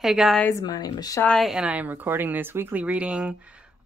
Hey guys, my name is Shai and I am recording this weekly reading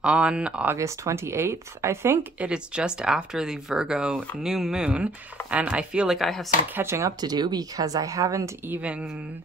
on August 28th. I think it is just after the Virgo new moon and I feel like I have some catching up to do because I haven't even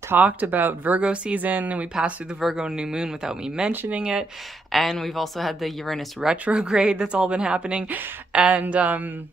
talked about Virgo season and we passed through the Virgo new moon without me mentioning it and we've also had the Uranus retrograde that's all been happening and um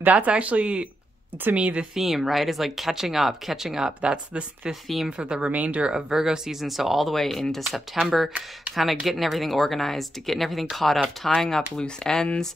that's actually to me the theme right is like catching up catching up. That's the, the theme for the remainder of virgo season. So all the way into september kind of getting everything organized getting everything caught up tying up loose ends.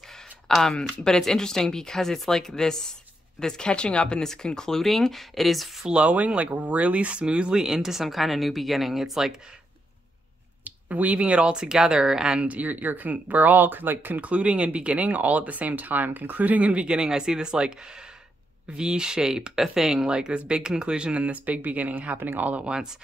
Um, but it's interesting because it's like this this catching up and this concluding it is flowing like really smoothly into some kind of new beginning. It's like weaving it all together and you're you're we're all like concluding and beginning all at the same time. Concluding and beginning i see this like V shape a thing, like this big conclusion and this big beginning happening all at once.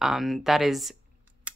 Um, that is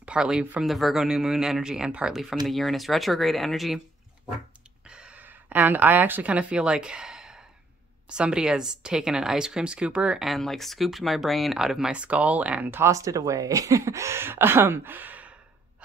partly from the Virgo new moon energy and partly from the Uranus retrograde energy. And I actually kind of feel like somebody has taken an ice cream scooper and like scooped my brain out of my skull and tossed it away. um,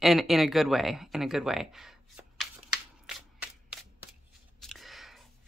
in in a good way, in a good way.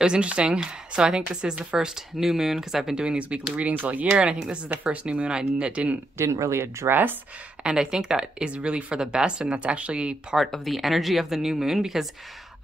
It was interesting. So I think this is the first new moon because I've been doing these weekly readings all year, and I think this is the first new moon I didn't didn't really address, and I think that is really for the best, and that's actually part of the energy of the new moon because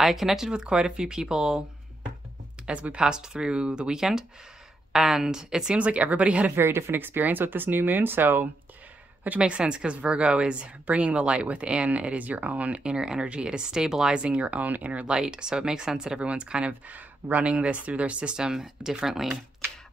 I connected with quite a few people as we passed through the weekend, and it seems like everybody had a very different experience with this new moon. So which makes sense because Virgo is bringing the light within. It is your own inner energy. It is stabilizing your own inner light. So it makes sense that everyone's kind of running this through their system differently.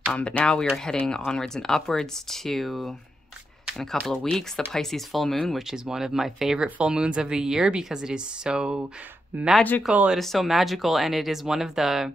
Um, but now we are heading onwards and upwards to, in a couple of weeks, the Pisces full moon, which is one of my favorite full moons of the year because it is so magical. It is so magical, and it is one of the.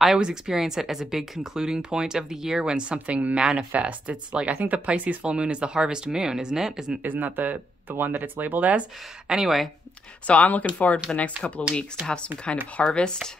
I always experience it as a big concluding point of the year when something manifests. It's like I think the Pisces full moon is the harvest moon, isn't it? Isn't isn't that the the one that it's labeled as. Anyway, so I'm looking forward for the next couple of weeks to have some kind of harvest.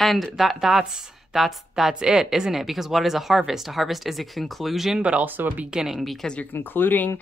And that that's that's that's it, isn't it? Because what is a harvest? A harvest is a conclusion but also a beginning because you're concluding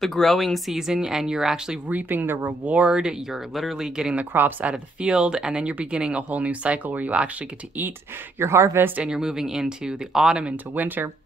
the growing season and you're actually reaping the reward. You're literally getting the crops out of the field and then you're beginning a whole new cycle where you actually get to eat your harvest and you're moving into the autumn into winter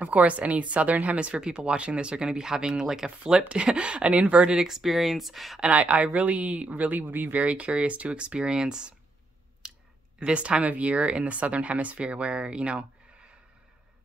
of course, any Southern Hemisphere people watching this are going to be having like a flipped, an inverted experience. And I, I really, really would be very curious to experience this time of year in the Southern Hemisphere where, you know,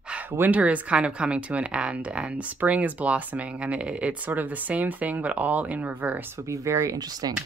winter is kind of coming to an end and spring is blossoming. And it, it's sort of the same thing, but all in reverse would be very interesting.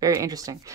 Very interesting.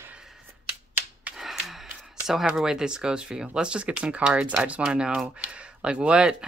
So, however way this goes for you, let's just get some cards. I just want to know, like, what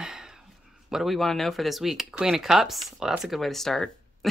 what do we want to know for this week? Queen of Cups. Well, that's a good way to start.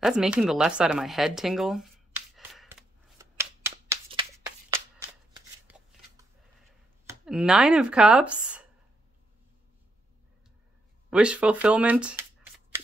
that's making the left side of my head tingle. Nine of Cups. Wish fulfillment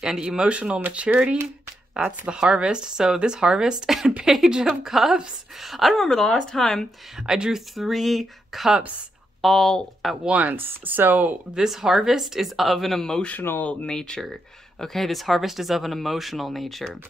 and emotional maturity. That's the harvest. So this harvest and page of cups. I don't remember the last time I drew three cups all at once. So this harvest is of an emotional nature. Okay, this harvest is of an emotional nature.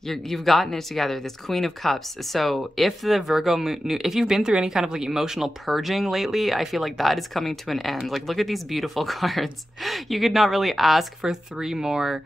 you have gotten it together, this Queen of Cups. So if the Virgo if you've been through any kind of like emotional purging lately, I feel like that is coming to an end. Like look at these beautiful cards. You could not really ask for three more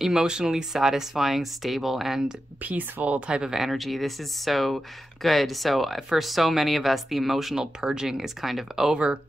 emotionally satisfying, stable, and peaceful type of energy. This is so good. So, for so many of us, the emotional purging is kind of over.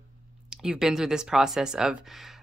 You've been through this process of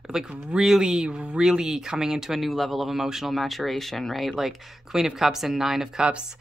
like really, really coming into a new level of emotional maturation, right? Like Queen of Cups and Nine of Cups.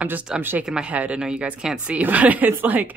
I'm just, I'm shaking my head. I know you guys can't see, but it's like,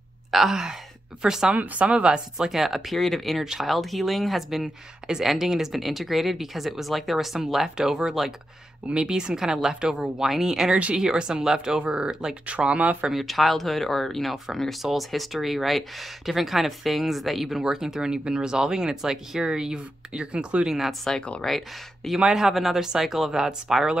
ah. Uh, for some some of us it's like a, a, period of inner child healing has been is ending and has been integrated because it was like there was some leftover like maybe some kind of leftover whiny energy or some leftover like trauma from your childhood or you know from your soul's history right? Different kind of things that you've been working through and you've been resolving and it's like here you've you're concluding that cycle right? You might have another cycle of that spiral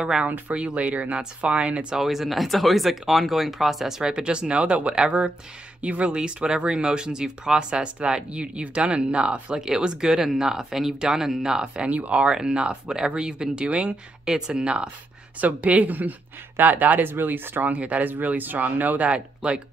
around for you later and that's fine. It's always an it's always an ongoing process right? But just know that whatever you've released whatever emotions you've processed that you you've done enough. Like it was good enough and you've done enough and you are enough whatever you've been doing it's enough. So big that that is really strong here. That is really strong. Know that like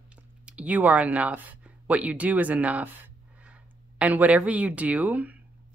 you are enough what you do is enough and whatever you do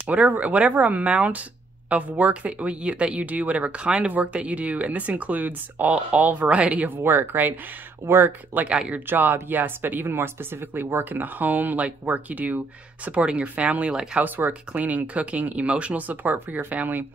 whatever whatever amount of work that you, that you do, whatever kind of work that you do, and this includes all, all variety of work, right? Work like at your job, yes, but even more specifically, work in the home, like work you do supporting your family, like housework, cleaning, cooking, emotional support for your family.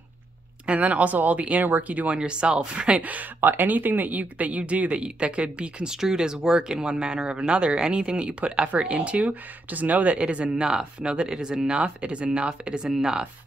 And then also all the inner work you do on yourself, right? Uh, anything that you that you do that you, that could be construed as work in one manner or another, anything that you put effort into, just know that it is enough. Know that it is enough. It is enough. It is enough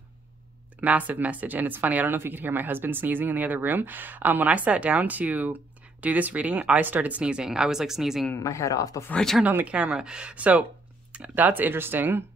massive message. And it's funny, I don't know if you could hear my husband sneezing in the other room. Um, when I sat down to do this reading, I started sneezing. I was like sneezing my head off before I turned on the camera. So that's interesting.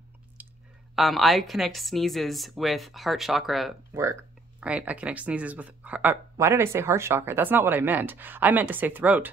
Um, I connect sneezes with heart chakra work, right? I connect sneezes with, uh, why did I say heart chakra? That's not what I meant. I meant to say throat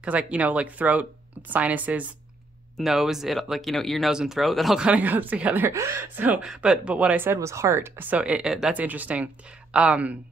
because like, you know, like throat, sinuses, nose it like you know ear nose and throat that all kind of goes together. So but but what i said was heart so it, it, that's interesting. Um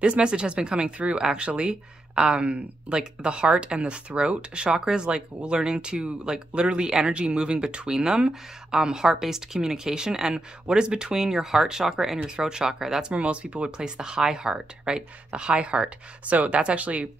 this message has been coming through actually um like the heart and the throat chakras like learning to like literally energy moving between them um heart-based communication and what is between your heart chakra and your throat chakra? That's where most people would place the high heart right? The high heart. So that's actually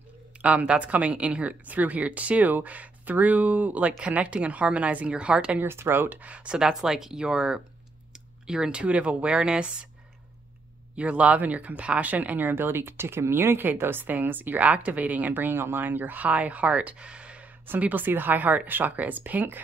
um, that's coming in here through here too through like connecting and harmonizing your heart and your throat. So that's like your your intuitive awareness, your love and your compassion and your ability to communicate those things. You're activating and bringing online your high heart. Some people see the high heart chakra as pink.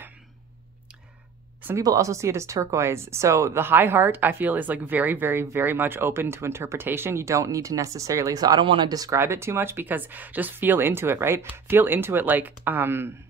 Some people also see it as turquoise. So the high heart, I feel, is like very, very, very much open to interpretation. You don't need to necessarily. So I don't want to describe it too much because just feel into it, right? Feel into it like um,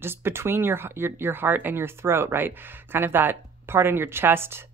just between your, your, your heart and your throat, right? Kind of that part in your chest,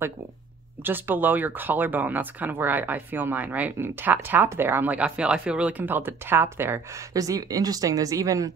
like just below your collarbone. That's kind of where I, I feel mine, right? And tap, tap there. I'm like, I feel, I feel really compelled to tap there. There's e interesting. There's even,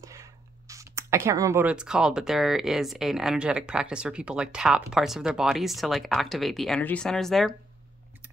I can't remember what it's called, but there is an energetic practice where people like tap parts of their bodies to like activate the energy centers there.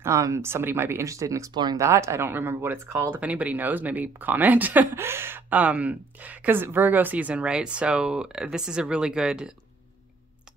Um, somebody might be interested in exploring that. I don't remember what it's called. If anybody knows, maybe comment. um, cause Virgo season, right? So this is a really good,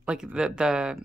like the, the,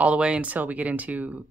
all the way until we get into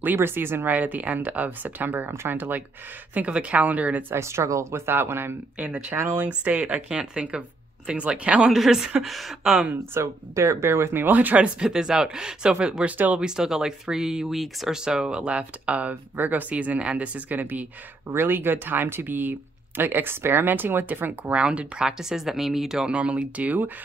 Libra season right at the end of September. I'm trying to like think of the calendar and it's I struggle with that when I'm in the channeling state. I can't think of things like calendars. um, so bear bear with me while I try to spit this out. So for, we're still we still got like three weeks or so left of Virgo season, and this is going to be really good time to be like experimenting with different grounded practices that maybe you don't normally do.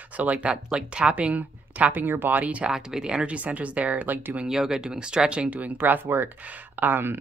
So like that, like tapping tapping your body to activate the energy centers there, like doing yoga, doing stretching, doing breath work, um,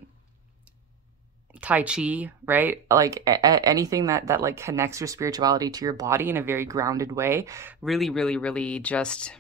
tai chi right? Like a- anything that that like connects your spirituality to your body in a very grounded way really really really just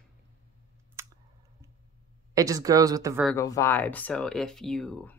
it just goes with the virgo vibe. So if you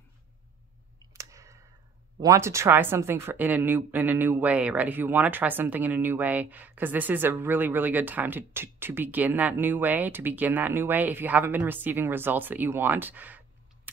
want to try something for, in a new in a new way right? If you want to try something in a new way because this is a really really good time to, to to begin that new way to begin that new way. If you haven't been receiving results that you want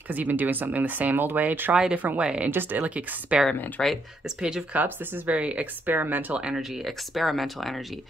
because you've been doing something the same old way, try a different way and just like experiment, right? This Page of Cups, this is very experimental energy, experimental energy.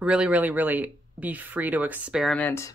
Really, really, really be free to experiment.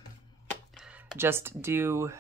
Just do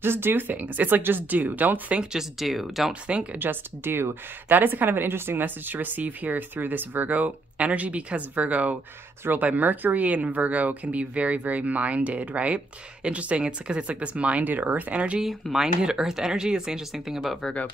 just do things. It's like just do. Don't think, just do. Don't think, just do. That is a kind of an interesting message to receive here through this Virgo energy because Virgo is ruled by Mercury and Virgo can be very, very minded, right? Interesting. It's because it's like this minded earth energy. Minded earth energy is the interesting thing about Virgo.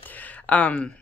Um,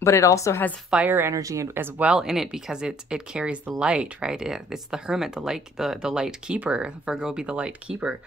but it also has fire energy as well in it because it it carries the light, right? It, it's the hermit, the light, the, the light keeper. Virgo be the light keeper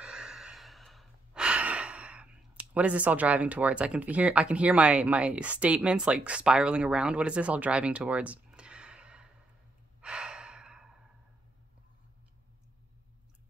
what is this all driving towards? I can hear I can hear my my statements like spiraling around. What is this all driving towards?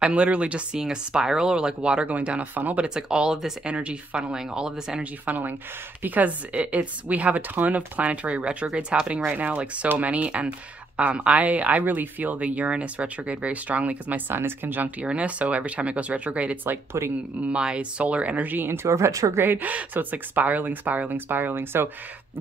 I'm literally just seeing a spiral or like water going down a funnel, but it's like all of this energy funneling, all of this energy funneling because it's we have a ton of planetary retrogrades happening right now, like so many and um, I, I really feel the Uranus retrograde very strongly because my sun is conjunct Uranus. So every time it goes retrograde, it's like putting my solar energy into a retrograde. So it's like spiraling, spiraling, spiraling. So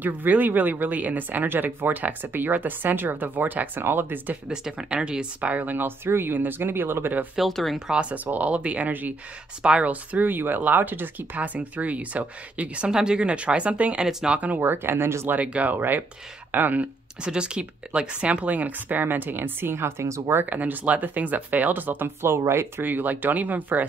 you're really, really, really in this energetic vortex, but you're at the center of the vortex and all of this, diff this different energy is spiraling all through you. And there's going to be a little bit of a filtering process while all of the energy spirals through you, allowed to just keep passing through you. So you, sometimes you're going to try something and it's not going to work and then just let it go, right? Um, so just keep like sampling and experimenting and seeing how things work and then just let the things that fail just let them flow right through you. Like don't even for a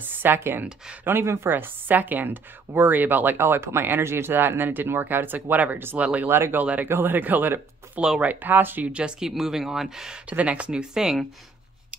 second don't even for a second worry about like oh i put my energy into that and then it didn't work out. It's like whatever just let like let it go let it go let it go let it flow right past you. Just keep moving on to the next new thing.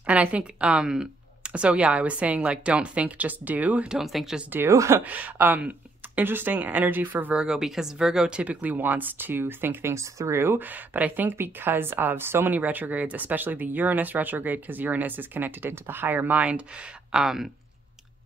And i think um so yeah i was saying like don't think just do don't think just do. Um interesting energy for Virgo because Virgo typically wants to think things through. But I think because of so many retrogrades, especially the Uranus retrograde, because Uranus is connected into the higher mind, um,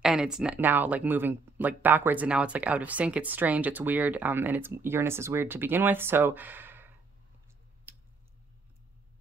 and it's now like moving like backwards and now it's like out of sync. It's strange, it's weird, um, and it's Uranus is weird to begin with. So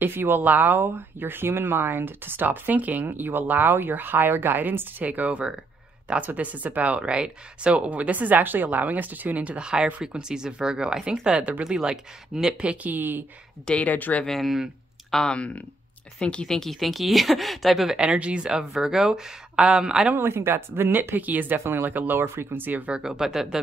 if you allow your human mind to stop thinking, you allow your higher guidance to take over. That's what this is about, right? So this is actually allowing us to tune into the higher frequencies of Virgo. I think that the really like nitpicky, data driven, um, thinky, thinky, thinky type of energies of Virgo. Um, I don't really think that's the nitpicky is definitely like a lower frequency of Virgo, but the the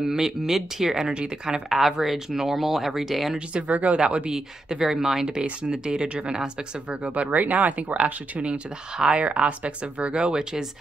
mid tier energy, the kind of average, normal, everyday energies of Virgo, that would be the very mind based and the data driven aspects of Virgo. But right now, I think we're actually tuning into the higher aspects of Virgo, which is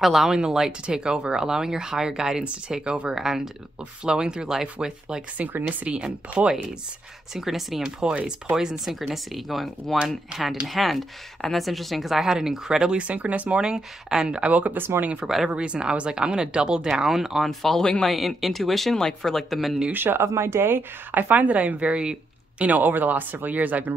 allowing the light to take over, allowing your higher guidance to take over and flowing through life with like synchronicity and poise, synchronicity and poise, poise and synchronicity going one hand in hand. And that's interesting because I had an incredibly synchronous morning and I woke up this morning and for whatever reason, I was like, I'm going to double down on following my in intuition, like for like the minutia of my day. I find that I am very you know, over the last several years, I've been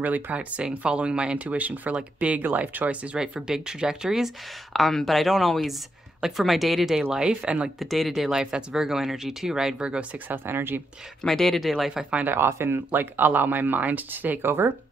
really practicing following my intuition for like big life choices, right? For big trajectories. Um, but I don't always like for my day-to-day life and like the day-to-day life that's virgo energy too right? Virgo sixth house energy. For my day-to-day life i find i often like allow my mind to take over.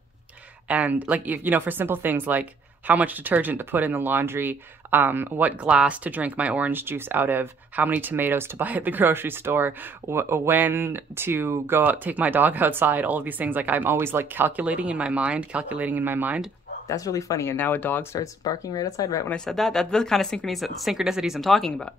And like you know for simple things like how much detergent to put in the laundry um, what glass to drink my orange juice out of how many tomatoes to buy at the grocery store when to go out take my dog outside all of these things like i'm always like calculating in my mind calculating in my mind that's really funny. And now a dog starts barking right outside right when I said that. That's the kind of synchronicities I'm talking about.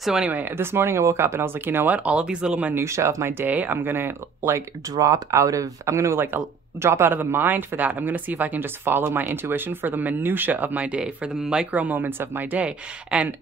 So anyway, this morning I woke up and I was like, you know what? All of these little minutia of my day, I'm gonna like drop out of. I'm gonna like drop out of the mind for that. I'm gonna see if I can just follow my intuition for the minutia of my day, for the micro moments of my day. And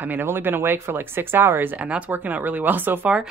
I mean, I've only been awake for like six hours, and that's working out really well so far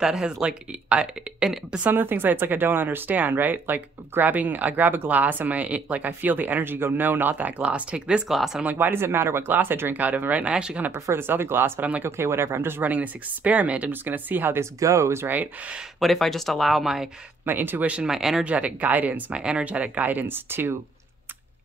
that has like I and some of the things that it's like I don't understand, right? Like grabbing I grab a glass and my like I feel the energy go, no, not that glass. Take this glass. And I'm like, why does it matter what glass I drink out of, right? And I actually kind of prefer this other glass, but I'm like, okay, whatever. I'm just running this experiment. I'm just gonna see how this goes, right? What if I just allow my my intuition, my energetic guidance, my energetic guidance to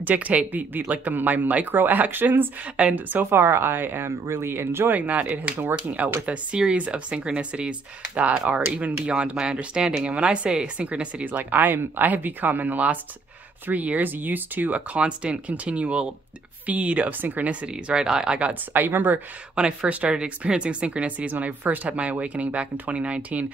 dictate the, the like the my micro actions and so far I am really enjoying that it has been working out with a series of synchronicities that are even beyond my understanding and when I say synchronicities like I'm I have become in the last three years used to a constant continual feed of synchronicities, right? I, I, got, I remember when I first started experiencing synchronicities, when I first had my awakening back in 2019,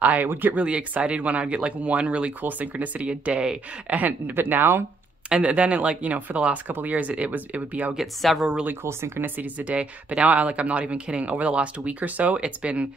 I would get really excited when I'd get like one really cool synchronicity a day. And, but now and then it like you know for the last couple of years it, it, was it would be i would get several really cool synchronicities a day. But now i like i'm not even kidding. Over the last week or so it's been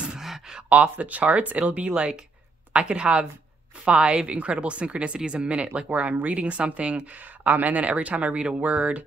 off the charts. It'll be like i could have five incredible synchronicities a minute like where i'm reading something um, and then every time i read a word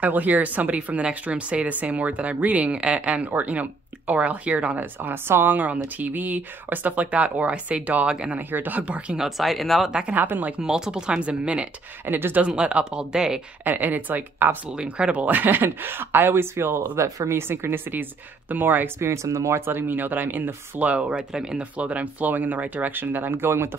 I will hear somebody from the next room say the same word that I'm reading, and, and, or you know, or I'll hear it on a, on a song or on the TV or stuff like that, or I say dog and then I hear a dog barking outside, and that, that can happen like multiple times a minute, and it just doesn't let up all day, and, and it's like absolutely incredible. and I always feel that for me, synchronicities, the more I experience them, the more it's letting me know that I'm in the flow, right? That I'm in the flow, that I'm flowing in the right direction, that I'm going with the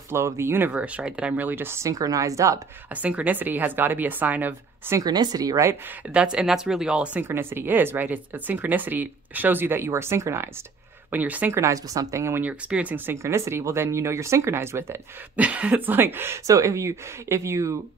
flow of the universe, right? That I'm really just synchronized up. A synchronicity has got to be a sign of synchronicity, right? That's and that's really all a synchronicity is, right? It's, synchronicity shows you that you are synchronized. When you're synchronized with something and when you're experiencing synchronicity, well then you know you're synchronized with it. it's like so if you if you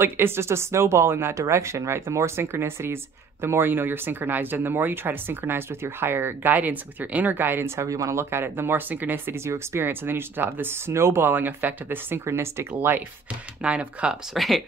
like it's just a snowball in that direction, right? The more synchronicities, the more you know you're synchronized, and the more you try to synchronize with your higher guidance, with your inner guidance, however you want to look at it, the more synchronicities you experience, and then you just have this snowballing effect of this synchronistic life. Nine of Cups, right?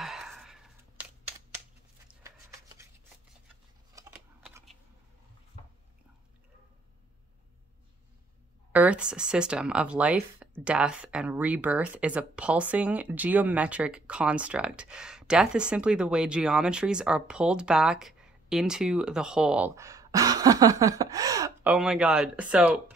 Earth's system of life, death, and rebirth is a pulsing geometric construct. Death is simply the way geometries are pulled back into the whole. oh my god. So,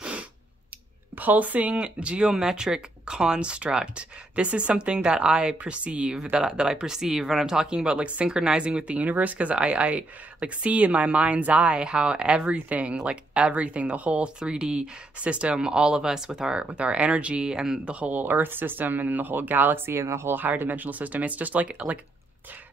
pulsing geometric construct. This is something that I perceive, that I, that I perceive when I'm talking about like synchronizing with the universe because I, I like see in my mind's eye how everything, like everything, the whole 3D system, all of us with our with our energy and the whole Earth system and the whole galaxy and the whole higher dimensional system, it's just like like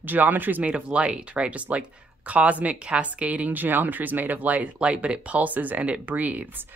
geometry is made of light, right? Just like cosmic cascading geometry is made of light, light, but it pulses and it breathes.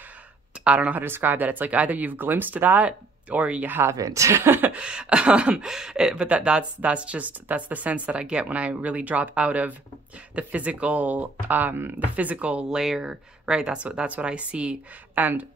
I don't know how to describe that. It's like either you've glimpsed that or you haven't. um, it, but that that's that's just that's the sense that I get when I really drop out of the physical um, the physical layer, right? That's what that's what I see, and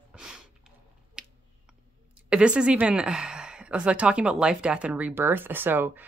this is even it's like talking about life, death, and rebirth. So.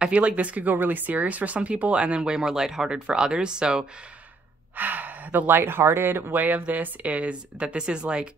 I feel like this could go really serious for some people and then way more lighthearted for others. So the lighthearted way of this is that this is like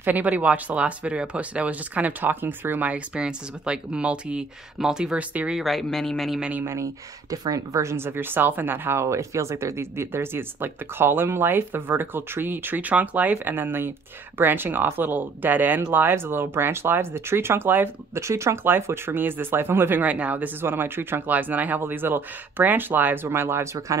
if anybody watched the last video I posted, I was just kind of talking through my experiences with like multi multiverse theory, right? Many, many, many, many different versions of yourself, and that how it feels like there's these there's these like the column life, the vertical tree tree trunk life, and then the branching off little dead end lives, the little branch lives. The tree trunk life, the tree trunk life, which for me is this life I'm living right now. This is one of my tree trunk lives, and then I have all these little branch lives where my lives were kind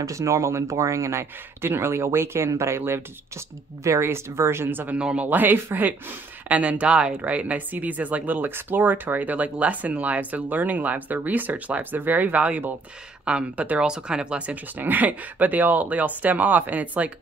of just normal and boring, and I didn't really awaken, but I lived just various versions of a normal life, right? Right? And then died, right? And I see these as like little exploratory. They're like lesson lives, they're learning lives, they're research lives. They're very valuable, um, but they're also kind of less interesting, right? But they all they all stem off, and it's like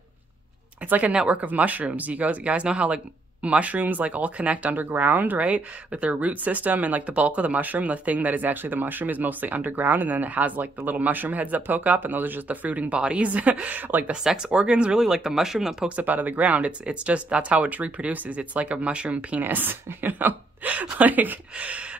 it's like a network of mushrooms. You guys, you guys know how like mushrooms like all connect underground, right? With their root system and like the bulk of the mushroom, the thing that is actually the mushroom is mostly underground and then it has like the little mushroom heads that poke up and those are just the fruiting bodies. like the sex organs, really like the mushroom that pokes up out of the ground. It's it's just that's how it reproduces. It's like a mushroom penis, you know? like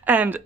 and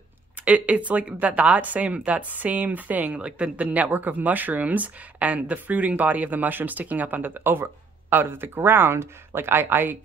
it, it's like that that same that same thing, like the the network of mushrooms and the fruiting body of the mushroom sticking up under the over out of the ground. Like I I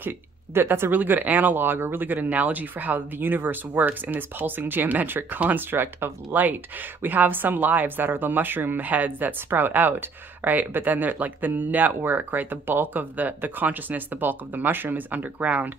that that's a really good analog or really good analogy for how the universe works in this pulsing geometric construct of light. We have some lives that are the mushroom heads that sprout out, right? But then they're like the network, right? The bulk of the, the consciousness, the bulk of the mushroom is underground.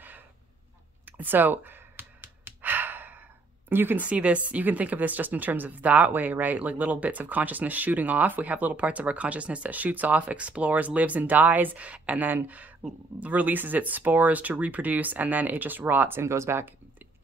So you can see this, you can think of this just in terms of that way, right? Like little bits of consciousness shooting off. We have little parts of our consciousness that shoots off, explores, lives and dies, and then releases its spores to reproduce, and then it just rots and goes back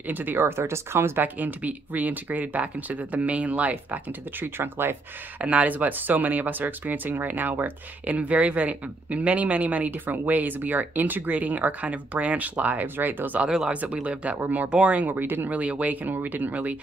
into the earth or just comes back in to be reintegrated back into the, the main life, back into the tree trunk life. And that is what so many of us are experiencing right now, where in very, very, in many, many, many different ways, we are integrating our kind of branch lives, right? Those other lives that we lived that were more boring, where we didn't really awaken, where we didn't really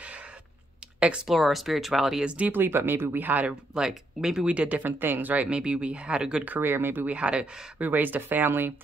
explore our spirituality as deeply, but maybe we had a like maybe we did different things, right? Maybe we had a good career, maybe we had a we raised a family,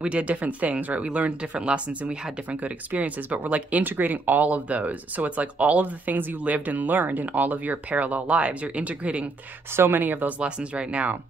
we did different things, right? We learned different lessons and we had different good experiences, but we're like integrating all of those. So it's like all of the things you lived and learned in all of your parallel lives. You're integrating so many of those lessons right now.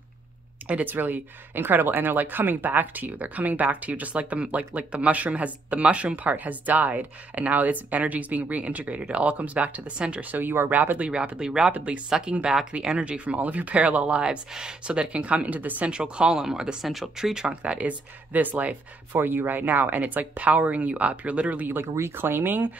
And it's really incredible and they're like coming back to you. They're coming back to you just like the like like the mushroom has the mushroom part has died and now its energy is being reintegrated. It all comes back to the center. So you are rapidly rapidly rapidly sucking back the energy from all of your parallel lives so that it can come into the central column or the central tree trunk that is this life for you right now. And it's like powering you up. You're literally like reclaiming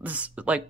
this, like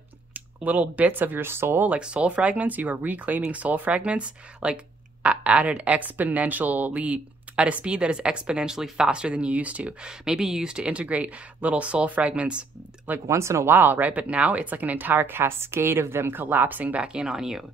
little bits of your soul like soul fragments. You are reclaiming soul fragments like at an exponentially at a speed that is exponentially faster than you used to. Maybe you used to integrate little soul fragments like once in a while, right? But now it's like an entire cascade of them collapsing back in on you.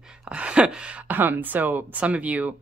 um, so some of you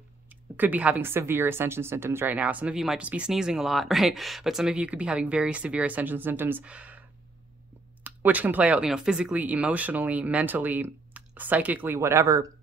could be having severe ascension symptoms right now. Some of you might just be sneezing a lot, right? But some of you could be having very severe ascension symptoms, which can play out, you know, physically, emotionally, mentally, psychically, whatever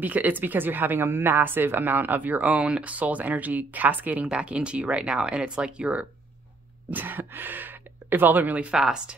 because it's because you're having a massive amount of your own soul's energy cascading back into you right now and it's like you're evolving really fast.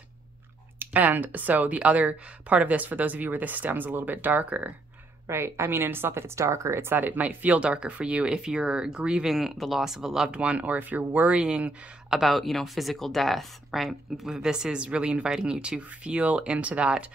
And so the other part of this for those of you where this stems a little bit darker right? I mean and it's not that it's darker it's that it might feel darker for you if you're grieving the loss of a loved one or if you're worrying about you know physical death right? This is really inviting you to feel into that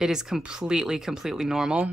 it is completely, completely normal,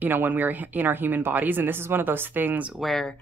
you know, when we're in our human bodies. And this is one of those things where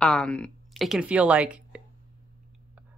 um, it can feel like,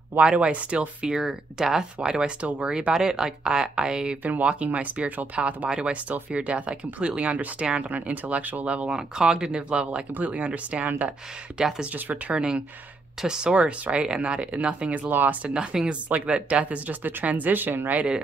why do I still fear death? Why do I still worry about it? Like, I, I've been walking my spiritual path. Why do I still fear death? I completely understand on an intellectual level, on a cognitive level, I completely understand that death is just returning to source, right? And that it, nothing is lost and nothing is like that death is just the transition, right? It,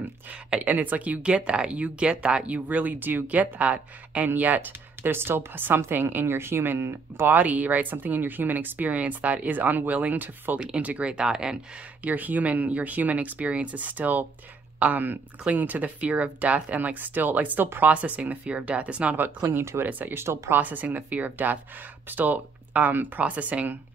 and it's like you get that, you get that, you really do get that. And yet there's still something in your human body, right? Something in your human experience that is unwilling to fully integrate that. And your human, your human experience is still um, clinging to the fear of death and like still like still processing the fear of death. It's not about clinging to it. It's that you're still processing the fear of death, still um, processing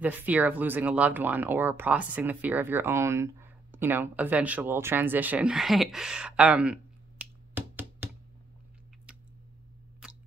the fear of losing a loved one or processing the fear of your own, you know, eventual transition, right? Um,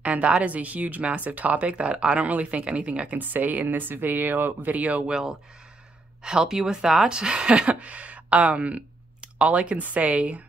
and that is a huge, massive topic that I don't really think anything I can say in this video video will help you with that. um, all I can say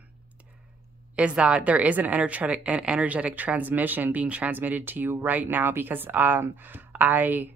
is that there is an energetic an energetic transmission being transmitted to you right now because um, I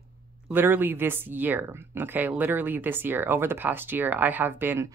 literally this year, okay, literally this year, over the past year, I have been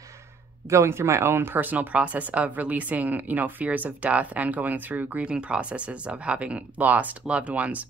going through my own personal process of releasing, you know, fears of death and going through grieving processes of having lost loved ones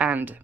and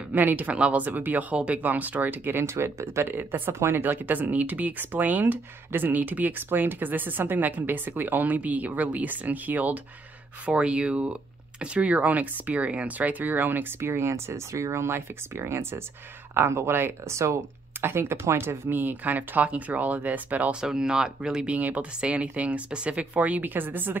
many different levels. It would be a whole big long story to get into it, but, but it, that's the point. Like it doesn't need to be explained. It doesn't need to be explained because this is something that can basically only be released and healed for you through your own experience, right? Through your own experiences, through your own life experiences. Um, but what I, so I think the point of me kind of talking through all of this, but also not really being able to say anything specific for you, because this is the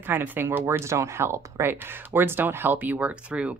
kind of thing where words don't help, right? Words don't help you work through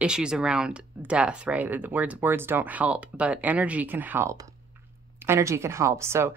issues around death, right? Words, words don't help, but energy can help. Energy can help. So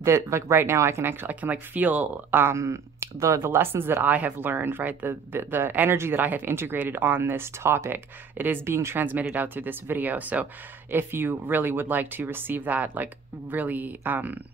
that like right now I can actually, I can like feel, um, the the lessons that I have learned, right? The, the, the energy that I have integrated on this topic, it is being transmitted out through this video. So if you really would like to receive that, like really, um,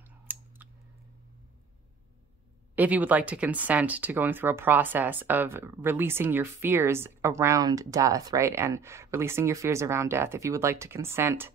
if you would like to consent to going through a process of releasing your fears around death, right? And releasing your fears around death, if you would like to consent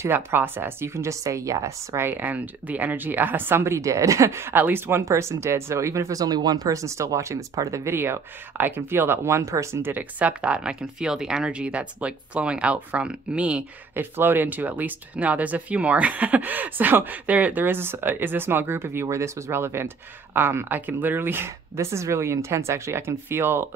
to that process. You can just say yes, right? And the energy, uh, somebody did, at least one person did. So even if there's only one person still watching this part of the video, I can feel that one person did accept that. And I can feel the energy that's like flowing out from me. It flowed into at least, no, there's a few more. so there, there is, a, is a small group of you where this was relevant. Um, I can literally, this is really intense actually. I can feel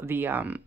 the, um,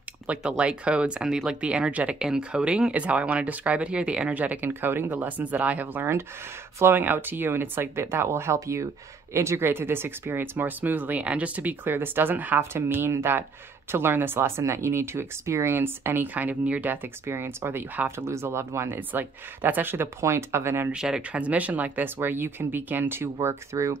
like the light codes and the like the energetic encoding is how I want to describe it here. The energetic encoding, the lessons that I have learned flowing out to you. And it's like that, that will help you integrate through this experience more smoothly. And just to be clear, this doesn't have to mean that to learn this lesson that you need to experience any kind of near death experience or that you have to lose a loved one. It's like that's actually the point of an energetic transmission like this where you can begin to work through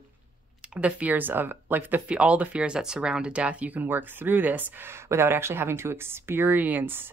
the fears of like the all the fears that surround death you can work through this without actually having to experience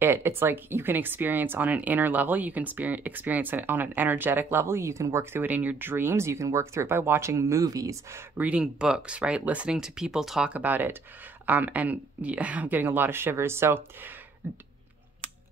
it. It's like you can experience on an inner level you can experience it on an energetic level you can work through it in your dreams you can work through it by watching movies reading books right? Listening to people talk about it um, and yeah, i'm getting a lot of shivers. So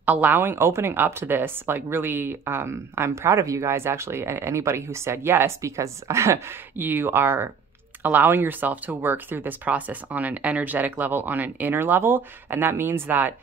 allowing opening up to this like really um, i'm proud of you guys actually anybody who said yes because you are allowing yourself to work through this process on an energetic level on an inner level and that means that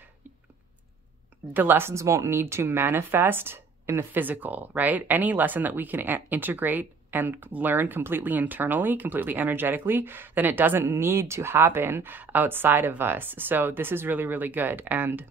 the lessons won't need to manifest in the physical right any lesson that we can integrate and learn completely internally, completely energetically, then it doesn't need to happen outside of us. So this is really, really good. And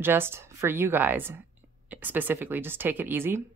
just for you guys specifically, just take it easy.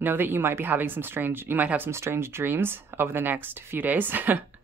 Know that you might be having some strange, you might have some strange dreams over the next few days.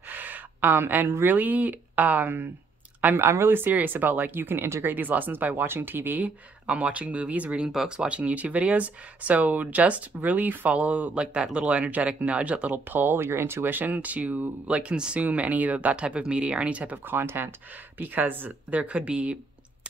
um, and really, um, I'm, I'm really serious about like you can integrate these lessons by watching TV, um, watching movies, reading books, watching YouTube videos. So just really follow like that little energetic nudge, that little pull, your intuition to like consume any of that type of media or any type of content because there could be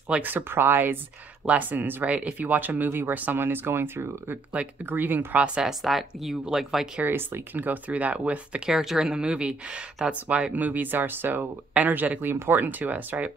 like surprise lessons, right? If you watch a movie where someone is going through like a grieving process that you like vicariously can go through that with the character in the movie. That's why movies are so energetically important to us, right?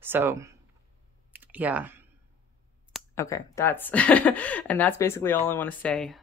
So yeah. Okay, that's and that's basically all I want to say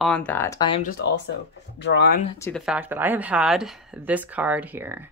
on that. I am just also drawn to the fact that I have had this card here.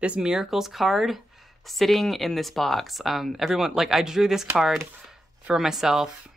This miracles card sitting in this box. Um, everyone, like I drew this card for myself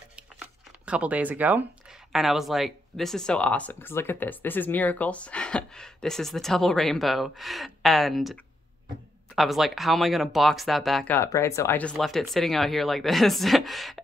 a couple days ago and I was like, this is so awesome because look at this. This is miracles. this is the double rainbow. And I was like, how am I going to box that back up? Right. So I just left it sitting out here like this.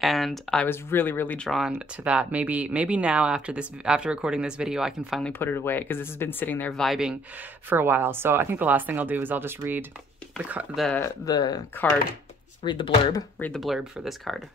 and I was really, really drawn to that. Maybe, maybe now after this, after recording this video, I can finally put it away because this has been sitting there vibing for a while. So I think the last thing I'll do is I'll just read the, the, the card, read the blurb, read the blurb for this card.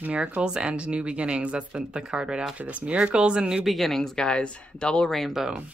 Miracles and New Beginnings. That's the, the card right after this. Miracles and New Beginnings, guys. Double rainbow.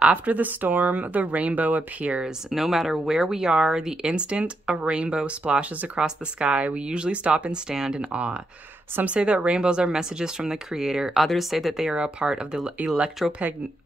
After the storm, the rainbow appears. No matter where we are, the instant a rainbow splashes across the sky, we usually stop and stand in awe. Some say that rainbows are messages from the Creator. Others say that they are a part of the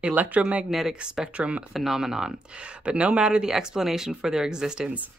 electromagnetic spectrum phenomenon. But no matter the explanation for their existence,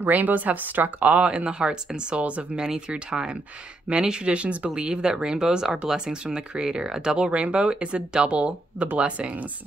Rainbows have struck awe in the hearts and souls of many through time. Many traditions believe that rainbows are blessings from the Creator. A double rainbow is a double the blessings.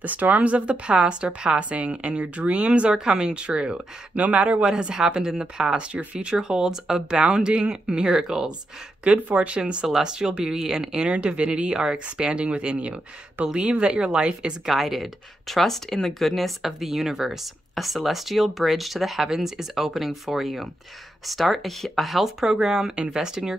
The storms of the past are passing and your dreams are coming true. No matter what has happened in the past, your future holds abounding miracles. Good fortune, celestial beauty, and inner divinity are expanding within you. Believe that your life is guided. Trust in the goodness of the universe. A celestial bridge to the heavens is opening for you. Start a, a, health program, invest in your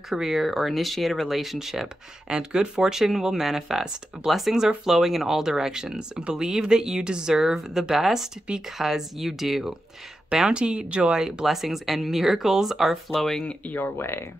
career, or initiate a relationship, and good fortune will manifest. Blessings are flowing in all directions. Believe that you deserve the best because you do. Bounty, joy, blessings, and miracles are flowing your way.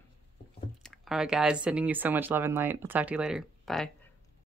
All right, guys, sending you so much love and light. I'll talk to you later. Bye.